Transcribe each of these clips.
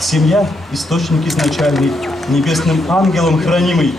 Семья – источник изначальный, небесным ангелом хранимый.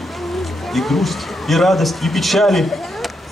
И грусть, и радость, и печали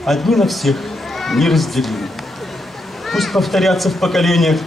одни на всех неразделимы. Пусть повторятся в поколениях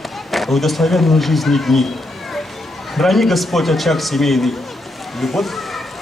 благословенной жизни дни. Храни, Господь, очаг семейный, любовь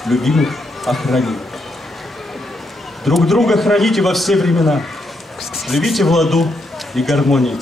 любимых охрани. Друг друга храните во все времена, живите в ладу и гармонии.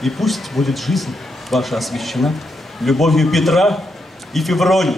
И пусть будет жизнь ваша освящена любовью Петра и Февронии.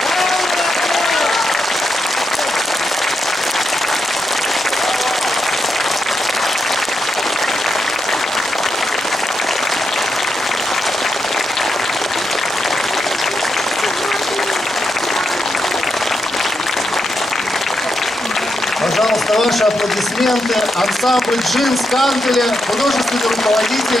Пожалуйста, ваши аплодисменты. Ансамбль «Джин» с Канделя, художественный руководитель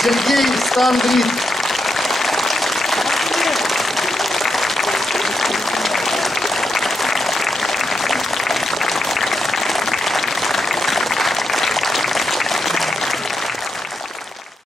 Сергей Стандрит.